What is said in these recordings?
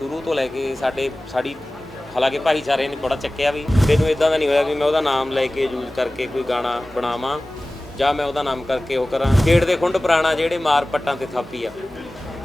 ਸ਼ੁਰੂ ਤੋਂ ਲੈ ਕੇ ਸਾਡੇ, ਸਾਡੀ, ਹਾਲਾਂਕਿ ਭਾਈਚਾਰੇ ਨੇ ਬੜਾ ਚੱਕਿਆ ਵੀ। ਮੈਨੂੰ ਇਦਾਂ ਦਾ ਨਹੀਂ ਹੋਇਆ ਵੀ ਮੈਂ ਉਹਦਾ ਨਾਮ ਲੈ ਕੇ ਯੂਜ਼ ਕਰਕੇ ਕੋਈ ਗਾਣਾ ਬਣਾਵਾਂ, ਜਾਂ ਮੈਂ ਉਹਦਾ ਨਾਮ ਕਰਕੇ ਉਹ ਕਰਾਂ। ਖੇਡ ਦੇ ਖੁੰਡ ਪੁਰਾਣਾ ਜਿਹੜੇ ਮਾਰ ਪੱਟਾਂ ਤੇ ਥਾਪੀ ਆ।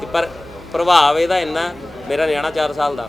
ਤੇ ਪਰ ਪ੍ਰਭਾਵ ਇਹਦਾ ਇੰਨਾ, ਮੇਰਾ ਨਿਆਣਾ 4 ਸਾਲ ਦਾ।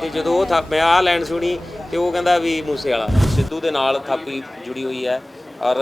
ਤੇ ਜਦੋਂ ਉਹ ਥਾਪ ਮੈਂ ਆਹ ਲੈਣ ਸੁਣੀ ਤੇ ਉਹ ਕਹਿੰਦਾ ਵੀ ਮੂਸੇ ਵਾਲਾ, ਸਿੱਧੂ ਦੇ ਨਾਲ ਥਾਪੀ ਜੁੜੀ ਹੋਈ ਹੈ। ਔਰ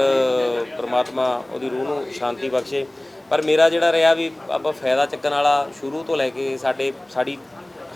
ਪ੍ਰਮਾਤਮਾ ਉਹਦੀ ਰੂਹ ਨੂੰ ਸ਼ਾਂਤੀ ਬਖਸ਼ੇ। ਪਰ ਮੇਰਾ ਜਿਹੜਾ ਰਿਹਾ ਵੀ ਆਪਾਂ ਫਾਇਦਾ ਚੱਕਣ ਵਾਲਾ ਸ਼ੁਰੂ ਤੋਂ ਲੈ ਕੇ ਸਾਡੇ, ਸਾਡੀ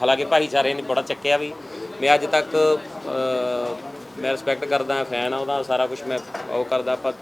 ਹਾਲਾਂਕਿ ਭਾਈਚਾਰੇ ਨੇ ਬੜਾ ਚੱਕਿਆ ਵੀ। ਮੈਂ ਅੱਜ ਤੱਕ ਮੈਂ ਰਿਸਪੈਕਟ ਕਰਦਾ ਫੈਨ ਆ ਉਹਦਾ, ਸਾਰਾ ਕੁਝ ਮੈਂ ਉਹ ਕਰਦਾ, ਪਰ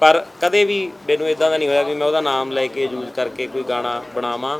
ਪਰ ਕਦੇ ਵੀ ਮੈਨੂੰ ਇਦਾਂ ਦਾ ਨਹੀਂ ਹੋਇਆ ਵੀ ਮੈਂ ਉਹਦਾ ਨਾਮ ਲੈ ਕੇ ਯੂਜ਼ ਕਰਕੇ ਕੋਈ ਗਾਣਾ ਬਣਾਵਾਂ,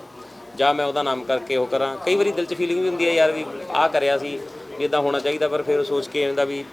ਜਾਂ ਮੈਂ ਉਹਦਾ ਨਾਮ ਕਰਕੇ ਉਹ ਕਰਾਂ। ਕਈ ਵਾਰੀ ਦਿਲ 'ਚ ਫੀਲਿੰਗ ਵੀ ਹੁੰਦੀ ਹੈ ਯਾਰ ਵੀ ਆਹ ਕਰਿਆ ਸੀ, ਵੀ ਇਦਾਂ ਹੋਣਾ ਚਾਹੀਦਾ, ਪਰ ਫਿਰ ਸੋਚ ਕੇ ਹੁੰਦਾ ਵੀ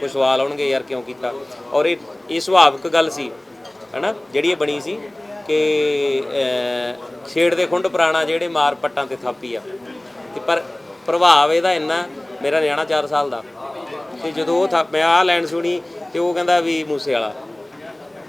ਕੋਈ ਸਵਾਲ ਆਉਣਗੇ ਯਾਰ ਕਿਉਂ ਕੀਤਾ। ਔਰ ਇਹ ਇਹ ਸੁਭਾਵਿਕ ਗੱਲ ਸੀ, ਹੈਨਾ? ਜਿਹੜੀ ਇਹ ਬਣੀ ਸੀ ਕਿ ਛੇੜ ਦੇ ਖੁੰਡ ਪੁਰਾਣਾ ਜਿਹੜੇ ਮਾਰ ਪੱਟਾਂ ਤੇ ਥਾਪੀ ਆ। ਤੇ ਪਰ ਪ੍ਰਭਾਵ ਇਹਦਾ ਇੰਨਾ ਮੇਰਾ ਨਿਆਣਾ 4 ਸਾਲ ਦਾ। ਤੇ ਜਦੋਂ ਉਹ ਥਾਪ ਮੈਂ ਆਹ ਲਾਈਨ ਸੁਣੀ ਤੇ ਉਹ ਕਹਿੰਦਾ ਵੀ ਮੂਸੇ ਵਾਲਾ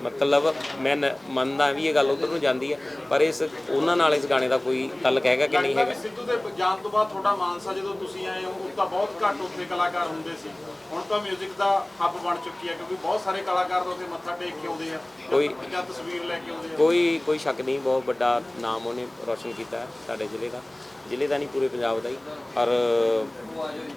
ਮਤਲਬ ਮੈਂ ਨ- ਮੰਨਦਾ ਵੀ ਇਹ ਗੱਲ ਉਧਰ ਨੂੰ ਜਾਂਦੀ ਹੈ ਪਰ ਇਸ ਉਹਨਾਂ ਨਾਲ ਇਸ ਗਾਣੇ ਦਾ ਕੋਈ ਤਾਲੁਕ ਹੈਗਾ ਕਿ ਨਹੀਂ ਹੈਗਾ? ਸਿੱਧੂ ਦੇ ਜਾਣ ਤੋਂ ਬਾਅਦ ਤੁਹਾਡਾ ਮਾਨਸਾ ਜਦੋਂ ਤੁਸੀਂ ਆਏ ਹੋ ਉਸ ਤਾਂ ਬਹੁਤ ਘੱਟ ਉੱਥੇ ਕਲਾਕਾਰ ਹੁੰਦੇ ਸੀ। ਹੁਣ ਤਾਂ 뮤직 ਦਾ ਹੱਬ ਬਣ ਚੁੱਕੀ ਹੈ ਕਿਉਂਕਿ ਬਹੁਤ ਸਾਰੇ ਕਲਾਕਾਰ ਤਾਂ ਉੱਥੇ ਮੱਥਾ ਟੇਕ ਕੇ ਆਉਂਦੇ ਆ। ਕੋਈ ਜਾਂ ਤਸਵੀਰ ਲੈ ਕੇ ਆਉਂਦੇ ਆ। ਕੋਈ ਕੋਈ ਸ਼ੱਕ ਨਹੀਂ ਬਹੁਤ ਵੱਡਾ ਨਾਮ ਉਹਨੇ ਰੋਸ਼ਨ ਕੀਤਾ ਹੈ ਸਾਡੇ ਜ਼ਿਲ੍ਹੇ ਦਾ। ਜ਼ਿਲ੍ਹੇ ਦਾ ਨਹੀਂ ਪੂਰੇ ਪੰਜਾਬ ਦਾ ਹੀ। ਔਰ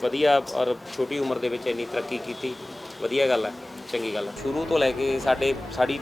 ਵਧੀਆ ਔਰ ਛੋਟੀ ਉਮਰ ਦੇ ਵਿੱਚ ਇੰਨੀ ਤਰੱਕੀ ਕੀਤੀ। ਵਧੀਆ ਗੱਲ ਹੈ। ਚੰਗੀ ਗੱਲ ਆ। ਸ਼ੁਰੂ ਤੋਂ ਲੈ ਕੇ ਸਾਡੇ, ਸਾਡੀ,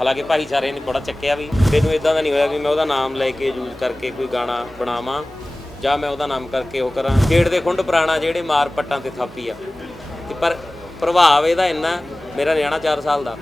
ਹਾਲਾਂਕਿ ਭਾਈਚਾਰੇ ਨੇ ਬੜਾ ਚੱਕਿਆ ਵੀ। ਮੈਨੂੰ ਇਦਾਂ ਦਾ ਨਹੀਂ ਹੋਇਆ ਵੀ ਮੈਂ ਉਹਦਾ ਨਾਮ ਲੈ ਕੇ ਯੂਜ਼ ਕਰਕੇ ਕੋਈ ਗਾਣਾ ਬਣਾਵਾਂ, ਜਾਂ ਮੈਂ ਉਹਦਾ ਨਾਮ ਕਰਕੇ ਉਹ ਕਰਾਂ। ਖੇਡ ਦੇ ਖੁੰਡ ਪੁਰਾਣਾ ਜਿਹੜੇ ਮਾਰ ਪੱਟਾਂ ਤੇ ਥਾਪੀ ਆ। ਤੇ ਪਰ ਪ੍ਰਭਾਵ ਇਹਦਾ ਇੰਨਾ, ਮੇਰਾ ਨਿਆਣਾ 4 ਸਾਲ ਦਾ।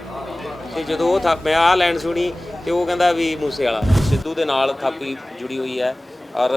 ਤੇ ਜਦੋਂ ਉਹ ਥਾ, ਮੈਂ ਆਹ ਲਾਈਨ ਸੁਣੀ ਤੇ ਉਹ ਕਹਿੰਦਾ ਵੀ ਮੂਸੇ ਵਾਲਾ, ਸਿੱਧੂ ਦੇ ਨਾਲ ਥਾਪੀ ਜੁੜੀ ਹੋਈ ਹੈ। ਔਰ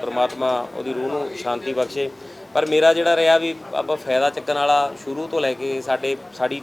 ਪ੍ਰਮਾਤਮਾ ਉਹਦੀ ਰੂਹ ਨੂੰ ਸ਼ਾਂਤੀ ਬਖਸ਼ੇ। ਪਰ ਮੇਰਾ ਜਿਹੜਾ ਰਿਹਾ ਵੀ ਆਪਾਂ ਫਾਇਦਾ ਚੱਕਣ ਵਾਲਾ ਸ਼ੁਰੂ ਤੋਂ ਲੈ ਕੇ ਸਾਡੇ, ਸਾਡੀ,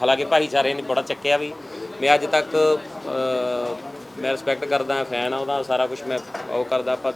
ਹਾਲਾਂਕਿ ਭਾਈਚਾਰੇ ਨੇ ਬੜਾ ਚੱਕਿਆ ਵੀ। ਮੈਂ ਅੱਜ ਤੱਕ ਮੈਂ ਰਿਸਪੈਕਟ ਕਰਦਾ ਫੈਨ ਆ ਉਹਦਾ, ਸਾਰਾ ਕੁਝ ਮੈਂ ਉਹ ਕਰਦਾ, ਪਰ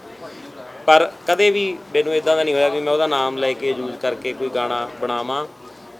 ਪਰ ਕਦੇ ਵੀ ਮੈਨੂੰ ਇਦਾਂ ਦਾ ਨਹੀਂ ਹੋਇਆ ਵੀ ਮੈਂ ਉਹਦਾ ਨਾਮ ਲੈ ਕੇ ਯੂਜ਼ ਕਰਕੇ ਕੋਈ ਗਾਣਾ ਬਣਾਵਾਂ,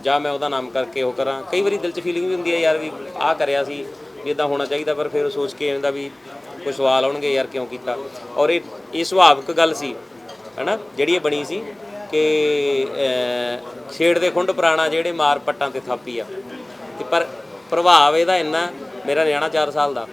ਜਾਂ ਮੈਂ ਉਹਦਾ ਨਾਮ ਕਰਕੇ ਉਹ ਕਰਾਂ। ਕਈ ਵਾਰੀ ਦਿਲ 'ਚ ਫੀਲਿੰਗ ਵੀ ਹੁੰਦੀ ਹੈ ਯਾਰ ਵੀ ਆਹ ਕਰਿਆ ਸੀ, ਵੀ ਇਦਾਂ ਹੋਣਾ ਚਾਹੀਦਾ, ਪਰ ਫਿਰ ਸੋਚ ਕੇ ਹੁੰਦਾ ਵੀ ਕੋਈ ਸਵਾਲ ਆਉਣਗੇ ਯਾਰ ਕਿਉਂ ਕੀਤਾ। ਔਰ ਇਹ ਇਹ ਸੁਭਾਵਿਕ ਗੱਲ ਸੀ, ਹੈਨਾ? ਜਿਹੜੀ ਇਹ ਬਣੀ ਸੀ ਕਿ ਛੇੜ ਦੇ ਖੁੰਡ ਪੁਰਾਣਾ ਜਿਹੜੇ ਮਾਰ ਪੱਟਾਂ ਤੇ ਥਾਪੀ ਆ। ਤੇ ਪਰ ਪ੍ਰਭਾਵ ਇਹਦਾ ਇੰਨਾ, ਮੇਰਾ ਨਿਆਣਾ 4 ਸਾਲ ਦਾ।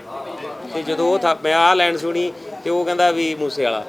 ਤੇ ਜਦੋਂ ਉਹ ਥਾਪ ਮੈਂ ਆਹ ਲੈਣ ਸੁਣੀ ਤੇ ਉਹ ਕਹਿੰਦਾ ਵੀ ਮੂਸੇ ਵਾਲਾ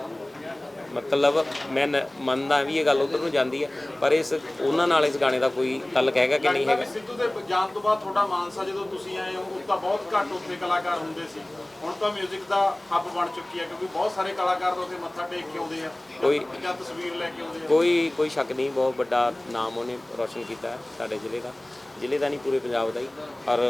ਮਤਲਬ ਮੈਂ ਨ- ਮੰਨਦਾ ਵੀ ਇਹ ਗੱਲ ਉਧਰ ਨੂੰ ਜਾਂਦੀ ਹੈ ਪਰ ਇਸ ਉਹਨਾਂ ਨਾਲ ਇਸ ਗਾਣੇ ਦਾ ਕੋਈ ਤਾਲੁਕ ਹੈਗਾ ਕਿ ਨਹੀਂ ਹੈਗਾ? ਸਿੱਧੂ ਦੇ ਜਾਣ ਤੋਂ ਬਾਅਦ ਤੁਹਾਡਾ ਮਾਨਸਾ ਜਦੋਂ ਤੁਸੀਂ ਆਏ ਹੋ ਉਸ ਤਾਂ ਬਹੁਤ ਘੱਟ ਉੱਥੇ ਕਲਾਕਾਰ ਹੁੰਦੇ ਸੀ। ਹੁਣ ਤਾਂ 뮤직 ਦਾ ਹੱਬ ਬਣ ਚੁੱਕੀ ਹੈ ਕਿਉਂਕਿ ਬਹੁਤ ਸਾਰੇ ਕਲਾਕਾਰ ਤਾਂ ਉੱਥੇ ਮੱਥਾ ਟੇਕ ਕੇ ਆਉਂਦੇ ਆ। ਕੋਈ ਜਾਂ ਤਸਵੀਰ ਲੈ ਕੇ ਆਉਂਦੇ ਆ। ਕੋਈ ਕੋਈ ਸ਼ੱਕ ਨਹੀਂ ਬਹੁਤ ਵੱਡਾ ਨਾਮ ਉਹਨੇ ਰੋਸ਼ਨ ਕੀਤਾ ਹੈ ਸਾਡੇ ਜ਼ਿਲ੍ਹੇ ਦਾ। ਜ਼ਿਲ੍ਹੇ ਦਾ ਨਹੀਂ ਪੂਰੇ ਪੰਜਾਬ ਦਾ ਹੀ। ਔਰ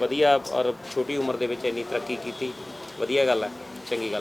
ਵਧੀਆ ਔਰ ਛੋਟੀ ਉਮਰ ਦੇ ਵਿੱਚ ਇੰਨੀ ਤਰੱਕੀ ਕੀਤੀ। ਵਧੀਆ ਗੱਲ ਹੈ ਚੰਗੀ ਗੱਲ ਹੈ।